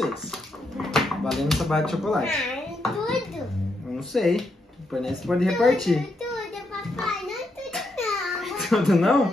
vocês. Valendo barra de chocolate. Ah, tudo. Eu não sei. Depois nem você pode repartir. Tudo, tudo, papai. Não, tudo não. Tudo não?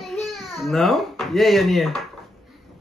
Não. Não? E aí, Aninha?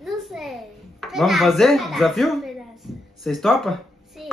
Não sei. Vamos Pedaço, fazer? pedaço, Desafio? Pedaço. Vocês topam? Sim.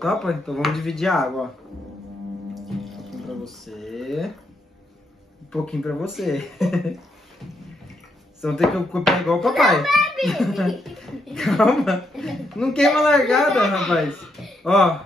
Topa? Então vamos dividir a água, ó. Um pouquinho pra você. Um pouquinho pra você. Vão ter que copiar igual o papai. Calma. Não queima a largada, rapaz. Ó,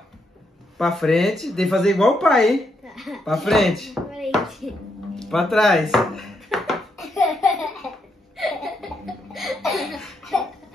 pra frente. Tem que fazer igual o pai, hein? Pra frente. Frente. Pra trás.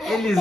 Eles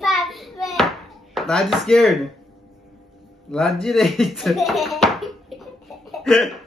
Tá, vem. Lado esquerdo. Lado direito.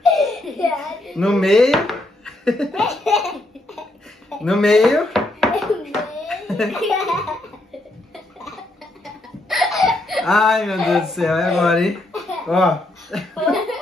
No meio. No meio. Ai, meu Deus do céu. É agora, hein? Ó.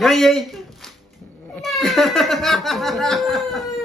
Ganhei!